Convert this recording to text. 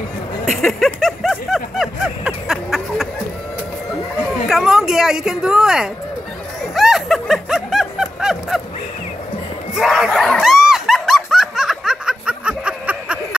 Come on, girl, you can do it.